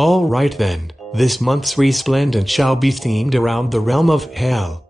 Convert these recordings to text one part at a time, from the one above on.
Alright then, this month's Resplendent shall be themed around the realm of hell.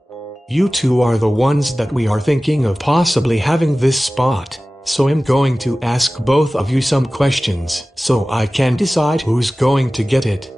You two are the ones that we are thinking of possibly having this spot, so I'm going to ask both of you some questions so I can decide who's going to get it.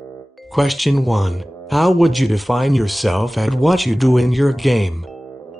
Question 1. How would you define yourself and what you do in your game?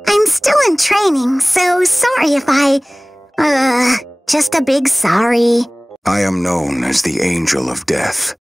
I'm still in training, so sorry if I. Uh, just a big sorry. I am known as the Angel of Death.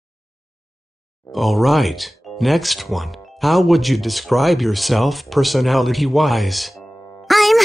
Alright, next one. How would you describe yourself personality wise? I'm.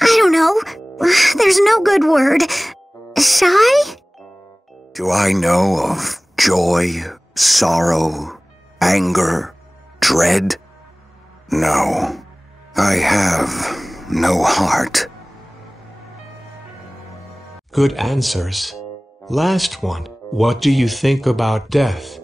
I don't know. There's no good word. Shy? Do I know of joy, sorrow, anger, dread? No. I have no heart. Good answers. Last one. What do you think about death?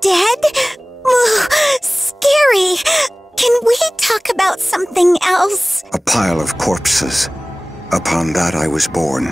Dead? Ugh, scary. Can we talk about something else? A pile of corpses. Upon that I was born,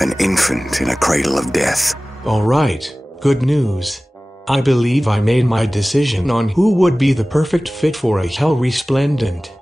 an infant in a cradle of death. Alright, good news. I believe I made my decision on who would be the perfect fit for a Hell Resplendent.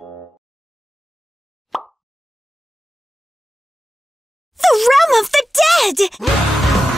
The realm of the dead!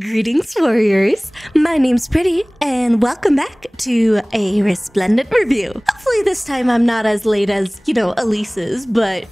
Greetings, warriors. My name's Pruitii, and welcome back to a Resplendent review. Hopefully, this time I'm not as late as, you know, Elise's, but.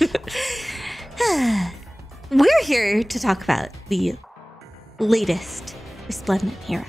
We're here to talk about the latest Resplendent hero.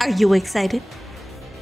Are you excited?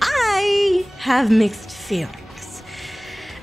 I have mixed feelings.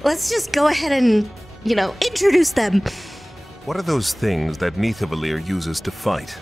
Let's just go ahead and, you know, introduce them. What are those things that Nidavellir uses to fight?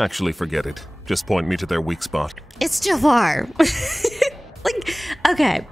Actually, forget it. Just point me to their weak spot. It's Jaffar. like, okay,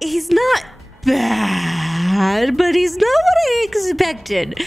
he's not bad, but he's not what I expected.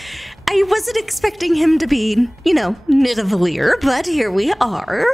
I wasn't expecting him to be, you know, Nidavellir, but here we are.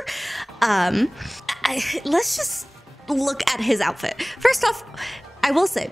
Um, I, let's just look at his outfit. First off, I will say,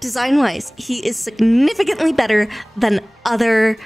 design wise, he is significantly better than other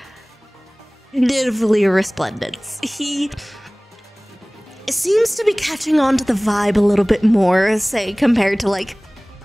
Nidavellir Resplendents. He seems to be catching on to the vibe a little bit more, say, compared to like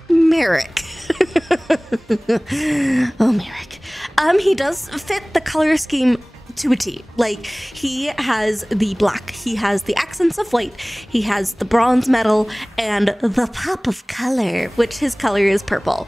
Merric. oh, Merric. Um, he does fit the color scheme to a T. Like he has the black, he has the accents of white, he has the bronze metal, and the pop of color, which his color is purple.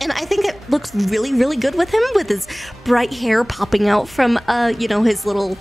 And I think it looks really, really good with him, with his bright hair popping out from, uh, you know, his little.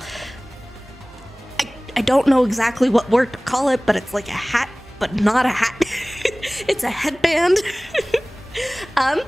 I, I don't know exactly what word to call it, but it's like a hat, but not a hat. it's a headband. um,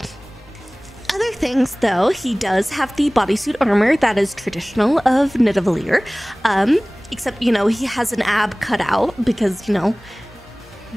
other things, though, he does have the bodysuit armor that is traditional of Nidavellir. Um, except, you know, he has an ab cut out because, you know,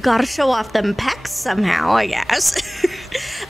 gotta show off them pecs somehow, I guess.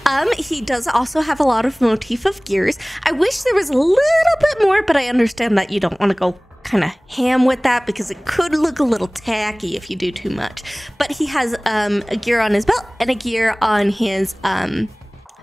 um, he does also have a lot of motif of gears. I wish there was a little bit more, but I understand that you don't want to go kind of ham with that because it could look a little tacky if you do too much. But he has um, a gear on his belt and a gear on his um,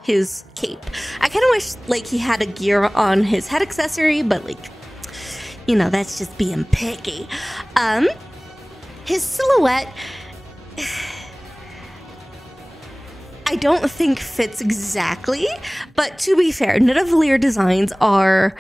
his cape. I kind of wish like he had a gear on his head accessory, but like you know that's just being picky. Um, his silhouette. I don't think fits exactly, but to be fair, Nidavellir designs are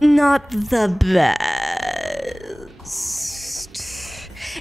not the best.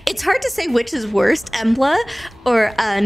It's hard to say which is worst, Embla or uh.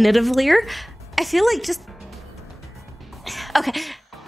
I feel like just okay.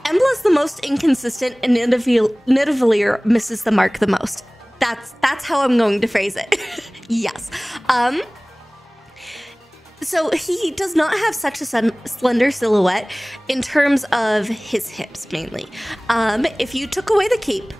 Embla's the most inconsistent, and Nidavel- Nidavellir misses the mark the most. That's that's how I'm going to phrase it. yes. Um. So he does not have such a slender silhouette in terms of his hips, mainly. Um, if you took away the cape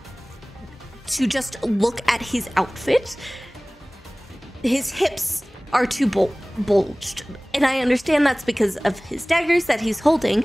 to just look at his outfit, his hips are too bul- bulged, and I understand that's because of his daggers that he's holding,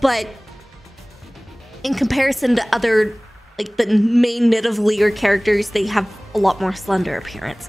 but in comparison to other like the main Nidavellir characters, they have a lot more slender appearance.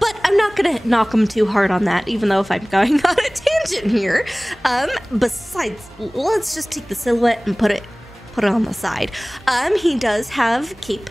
But I'm not gonna knock him too hard on that, even though if I'm going on a tangent here. Um, besides, let's just take the silhouette and put it put it on the side. Um, he does have cape.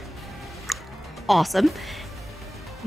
Awesome.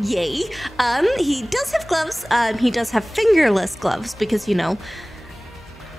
Yay. Um, he does have gloves. Um, he does have fingerless gloves because you know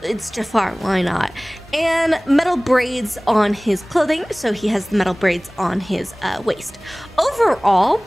it's Jaffar, why not? And metal braids on his clothing, so he has the metal braids on his uh, waist. Overall,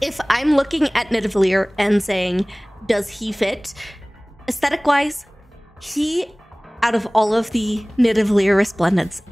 if I'm looking at Nidavellir and saying, does he fit? Aesthetic wise, he, out of all of the Nidavellir resplendents,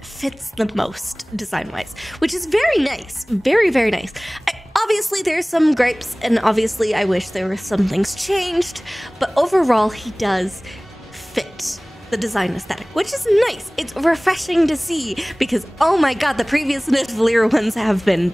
fits the most design wise, which is very nice. Very, very nice. I, obviously, there's some gripes, and obviously, I wish there were some things changed, but overall, he does fit the design aesthetic, which is nice. It's refreshing to see because, oh my god, the previous Nidavellir ones have been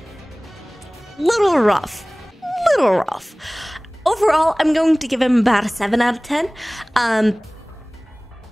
little rough. Little rough. Overall, I'm going to give him about a 7 out of 10. Um,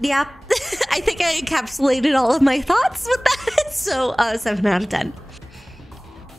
yeah, I think I encapsulated all of my thoughts with that. So, uh, 7 out of 10.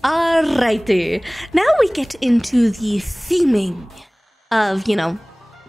Alrighty. Now we get into the theming of, you know,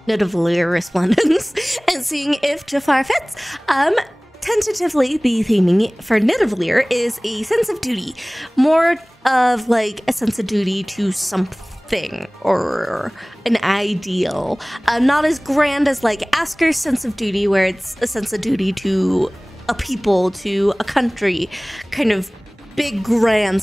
Nidavellir Resplendence and seeing if Jaffar fits. Um, tentatively, the theming for Nidavellir is a sense of duty, more of like a sense of duty to something or an ideal. Um, not as grand as like Askr's sense of duty, where it's a sense of duty to a people, to a country, kind of big grand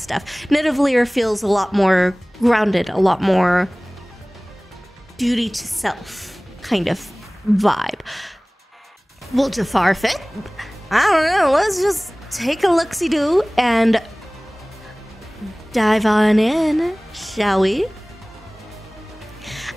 stuff. Nidavellir feels a lot more grounded, a lot more duty to self kind of vibe. Will Jaffar fit? I don't know. Let's just take a look see do and dive on in, shall we?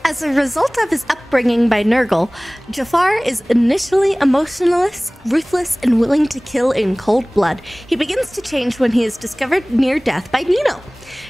As a result of his upbringing by Nergal, Jaffar is initially emotionless, ruthless, and willing to kill in cold blood. He begins to change when he is discovered near death by Nino.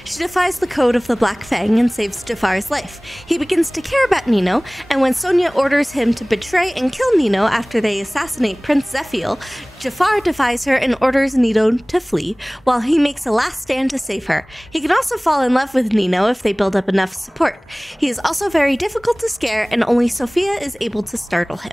She defies the code of the Black Fang and saves Jaffar's life. He begins to care about Nino, and when Sonia orders him to betray and kill Nino after they assassinate Prince Zephiel, Jaffar defies her and orders Nino to flee, while he makes a last stand to save her. He can also fall in love with Nino if they build up enough support. He is also very difficult to scare, and only Sophia is able to startle him.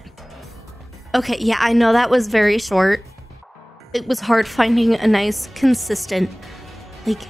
Okay, yeah, I know that was very short. It was hard finding a nice, consistent, like,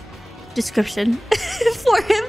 description for him.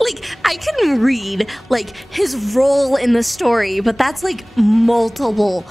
Like, I can read, like, his role in the story, but that's like multiple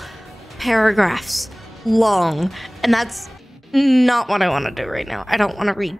paragraphs long. And that's not what I want to do right now. I don't want to read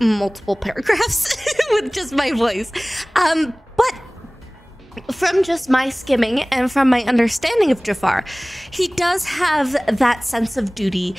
multiple paragraphs with just my voice. Um, but from just my skimming and from my understanding of Jaffar, he does have that sense of duty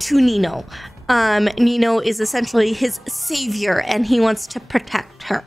to Nino. Um, Nino is essentially his savior and he wants to protect her.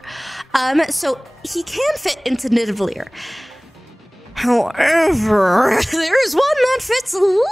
Um, so he can fit into Nidavellir. However, there is one that fits a little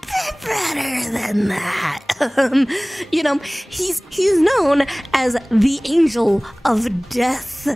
bit better than that. Um, you know, he's he's known as the angel of death.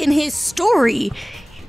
In his story,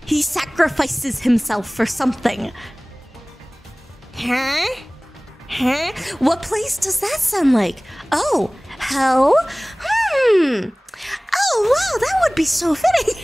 he sacrifices himself for something. Huh? Huh? What place does that sound like? Oh, hell? Hmm. Oh, wow, that would be so fitting.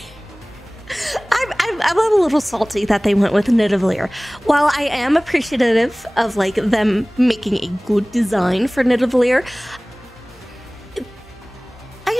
I'm, I'm, I'm a little salty that they went with Nidavellir. While I am appreciative of like them making a good design for Nidavellir,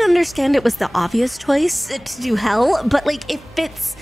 understand it was the obvious choice to do hell, but like it fits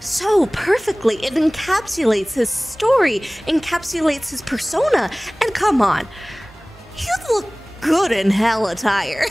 so perfectly. It encapsulates his story, encapsulates his persona, and come on, you look good in hell attire.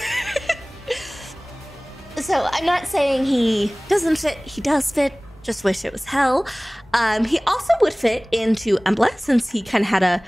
so I'm not saying he doesn't fit. He does fit. Just wish it was hell. Um, he also would fit into Embla since he kind of had a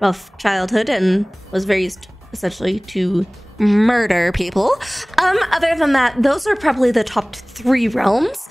rough childhood and was raised essentially to murder people. Um, other than that, those are probably the top three realms.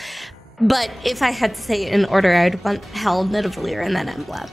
But if I had to say in order, I'd want Hell, Nidavellir, and then Embla.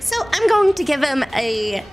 So I'm going to give him a,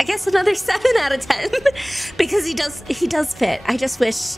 I guess another seven out of ten because he does he does fit. I just wish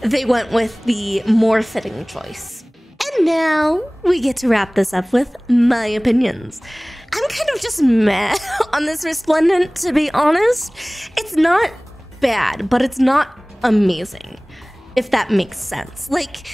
they went with the more fitting choice. And now we get to wrap this up with my opinions. I'm kind of just mad on this resplendent, to be honest. It's not bad, but it's not amazing. if that makes sense. Like,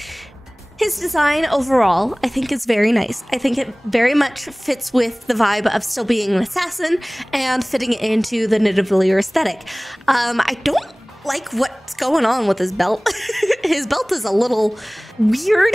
his design overall, I think, is very nice. I think it very much fits with the vibe of still being an assassin and fitting into the Nidavellir aesthetic. Um, I don't like what's going on with his belt. his belt is a little weird.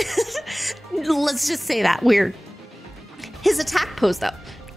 Let's just say that weird. His attack pose, though,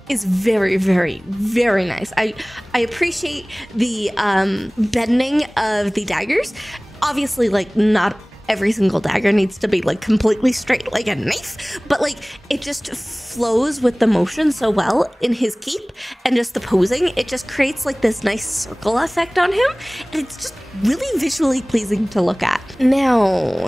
is very, very, very nice. I I appreciate the um, bending of the daggers. Obviously, like not every single dagger needs to be like completely straight like a knife, but like it just flows with the motion so well in his keep and just the posing. It just creates like this nice circle effect on him, and it's just really visually pleasing to look at. Now,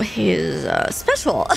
his uh, special.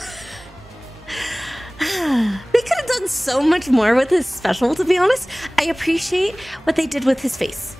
they could have done so much more with his special, to be honest. I appreciate what they did with his face.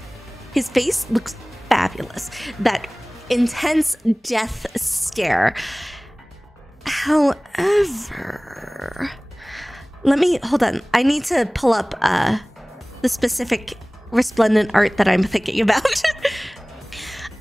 His face looks fabulous. That intense death stare. However, let me hold on. I need to pull up uh, the specific resplendent art that I'm thinking about.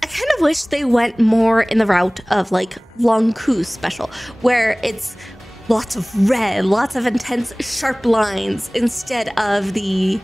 I kind of wish they went more in the route of like Lon'qu special, where it's lots of red, lots of intense, sharp lines instead of the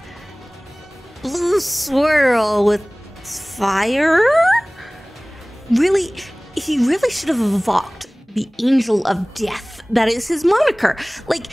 blue swirl with fire. Really, he really should have evoked the Angel of Death. That is his moniker. Like,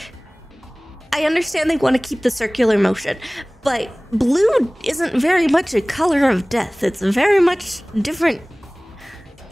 I understand they want to keep the circular motion, but blue isn't very much a color of death. It's very much different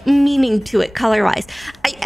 meaning to it color wise.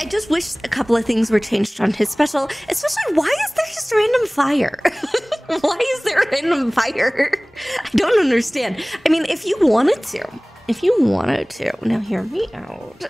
I, just wish a couple of things were changed on his special, especially why is there just random fire? why is there random fire? I don't understand. I mean, if you wanted to, if you wanted to, now hear me out,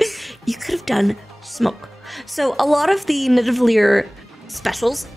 you could have done smoke. So a lot of the Nidavellir specials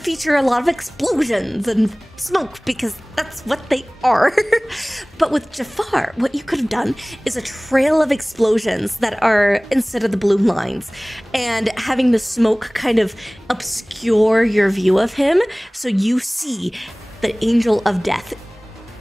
feature a lot of explosions and smoke because that's what they are. but with Jaffar, what you could have done is a trail of explosions that are instead of the blue lines and having the smoke kind of obscure your view of him so you see the angel of death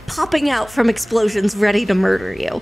popping out from explosions ready to murder you.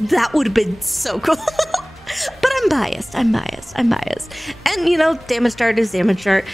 That would have been so cool. but I'm biased. I'm biased. I'm biased. And you know, damage art is damage art.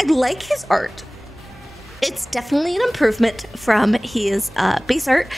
I, like his art. It's definitely an improvement from his uh, base art.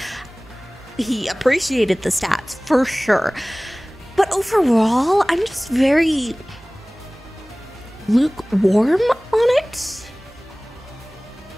He appreciated the stats for sure. But overall, I'm just very lukewarm on it.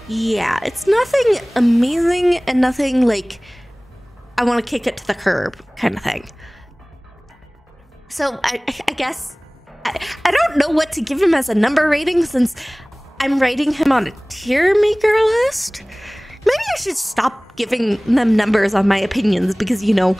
Yeah, it's nothing amazing and nothing like I want to kick it to the curb kind of thing. So I, I guess I, I don't know what to give him as a number rating since I'm writing him on a tier maker list. Maybe I should stop giving them numbers on my opinions because, you know,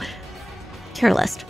tier list.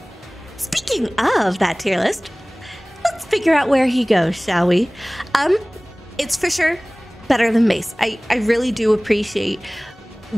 Speaking of that tier list, let's figure out where he goes, shall we? Um, it's for sure better than Mace. I, I really do appreciate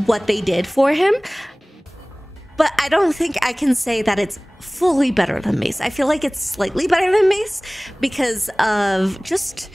what they did for him. But I don't think I can say that it's fully better than Mace. I feel like it's slightly better than Mace because of just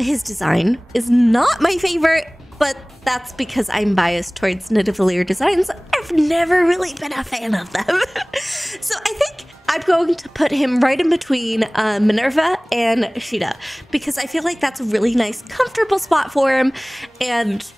his design is not my favorite, but that's because I'm biased towards Nidavellir designs. I've never really been a fan of them. so I think I'm going to put him right in between uh, Minerva and Sheeta because I feel like that's a really nice, comfortable spot for him. And,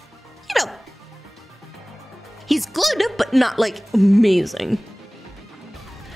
you know, he's good, but not like amazing.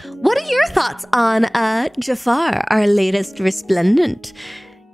What are your thoughts on uh, Jaffar, our latest resplendent?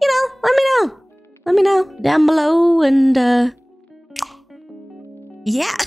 You know, let me know. Let me know down below and uh, yeah.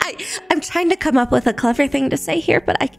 I I'm trying to come up with a clever thing to say here, but I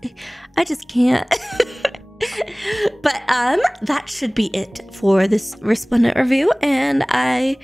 I just can't. but um that should be it for this resplendent review and I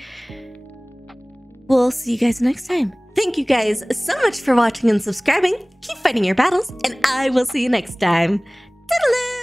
will see you guys next time. Thank you guys so much for watching and subscribing. Keep fighting your battles and I will see you next time. Toodaloo!